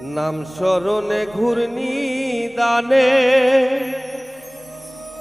নাম স্মরণে ঘূর্ণি দানে।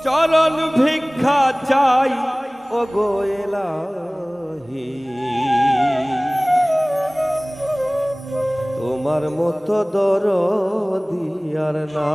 চরণ ভিক্ষা চাই ও গোয়েলাহি তোমার মতো দর দিয়ার না।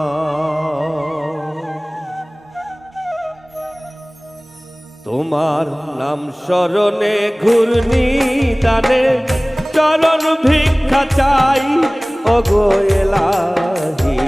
তোমার নাম স্মরণে ঘূর্ণি দানে। চরণ ভিক্ষা চাই ও গোয়েলাহি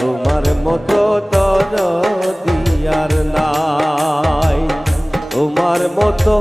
তোমার মতো তর দিয়ার নাই। তোমার মতো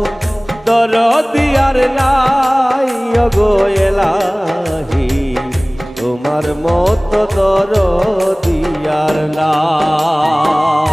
তর দিয়ার নাই ও গোয়েলাহি তোমার মতো তর দিয়ার নাই।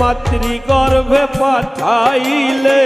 মাতৃ গর্ভে পাঠাইলে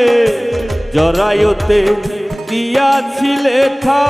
জরায়ুতে দিয়াছিলে খা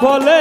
ফলে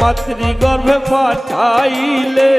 মাতৃ গর্ভে পাঠাইলে,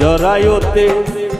জরায়ুতে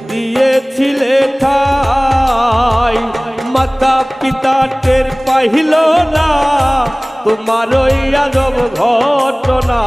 দিয়েছিলে ঠাই। মাতা পিতা টের পাইল না তোমার ওই আজব ঘটনা।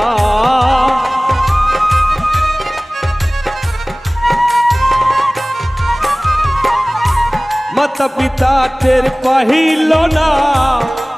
মাতা পিতা টের পাহিল না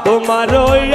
তোমার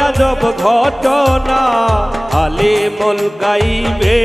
আজব ঘটনা, আলে মল গাইবে,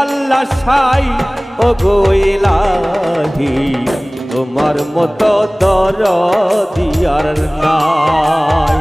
আল্লাহ সাই। ও গোইলাহি তোমার মতো দর দিয়ার নাই।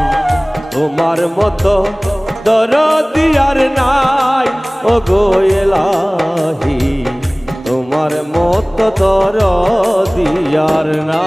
তোমার মতো দর দিয়ার নাই। ও গোয়েলাহি তোমার মতো দর দিয়ার না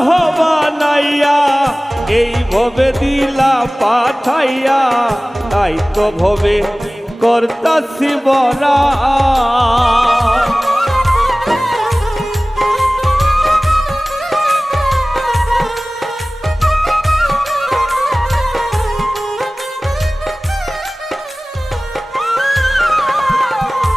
দেহ বানাইয়া এই ভবে দিলা পাঠাইয়া তাই তো ভবে কর্তা শিবরা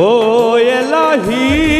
ও এলাহি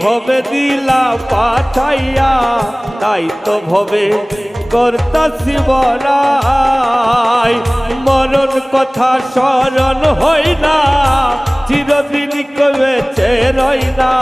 ভবে দিলা পাঠাইয়া, তাই তো ভবে কর্তা শিবরাই মরণ কথা স্মরণ হই না, চিরদিন কবেছে রই না।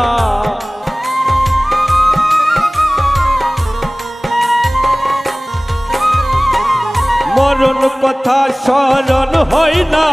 মরণ কথা স্মরণ হয় না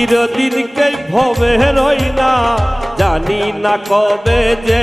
চিরদিনকে ভবে রই না, জানি না কবে যে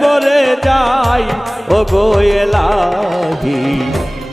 মরে যাই। ও গোয়েলাহি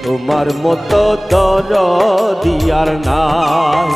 তোমার মতো দর দিয়ার নাই।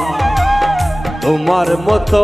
তোমার মতো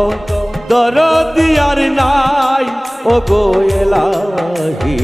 দরদি আর নাই। ও গোয়েলাহি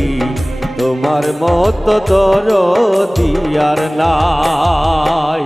তোমার মতো দরদি আর নাই।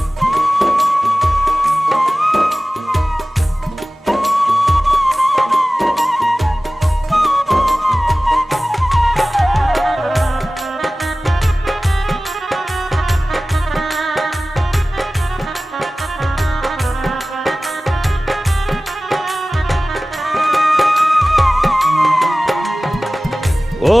ও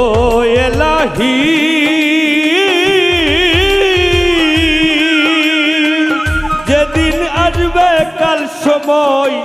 এলাহি। যেদিন আসবে কাল সময়,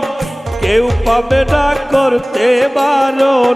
কেউ পাবে না করতে বারণ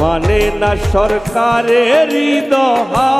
মানে না সরকারের দহা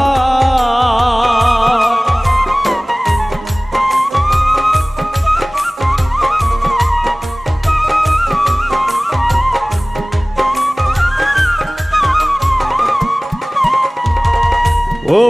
ও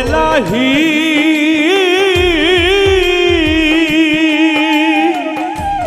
এলাহি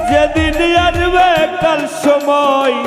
যেদিন আসবে কাল সময়,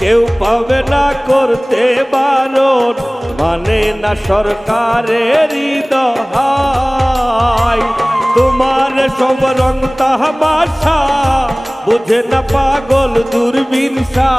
কেউ পাবে না করতে বারণ মানে না সরকারের দহাই। তোমার সব রং তাহামাশা বুঝে না পাগল দূরবীনসা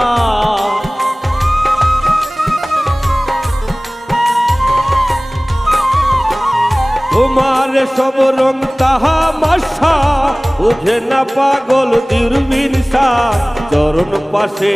তোমার সব রং তাহা মাসা। বুঝে না পাগল দূরবীনসা চরণ পাশে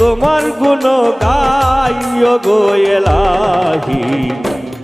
তোমার গুণ গাইও গোয়েলাহি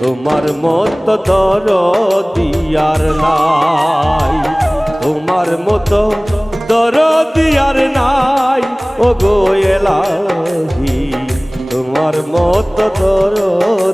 তোমার মত দর দিয়ার নাই। তোমার মত দর দিয়ার নাই ও গোয়েলাহি তোমার মত দর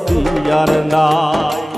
দিয়ার নাই।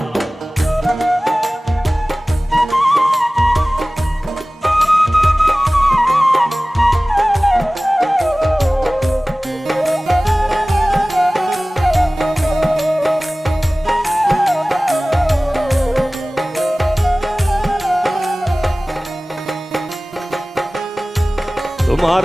তোমার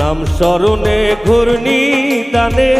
নাম স্মরণে ঘূর্ণি দানে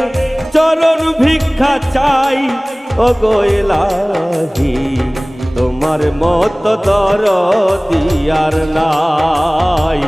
চরণ ভিক্ষা চাই। ও গোয়েলাহি তোমার মত দর দিয়ার নাই।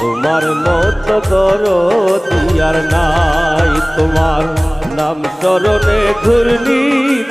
তোমার মত দর দিয়ার নাই। তোমার নাম স্মরণে ঘূর্ণি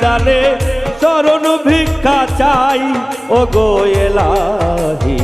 দানে চরণ ভিক্ষা চাই। ও গোয়েলাহি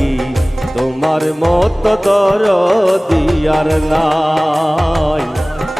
তোমার মত তর দিয়ার নাই।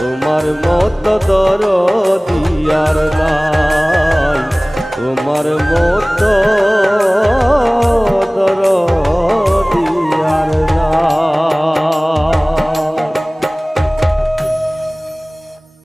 তোমার মত তর দিয়ার নাই। তোমার মত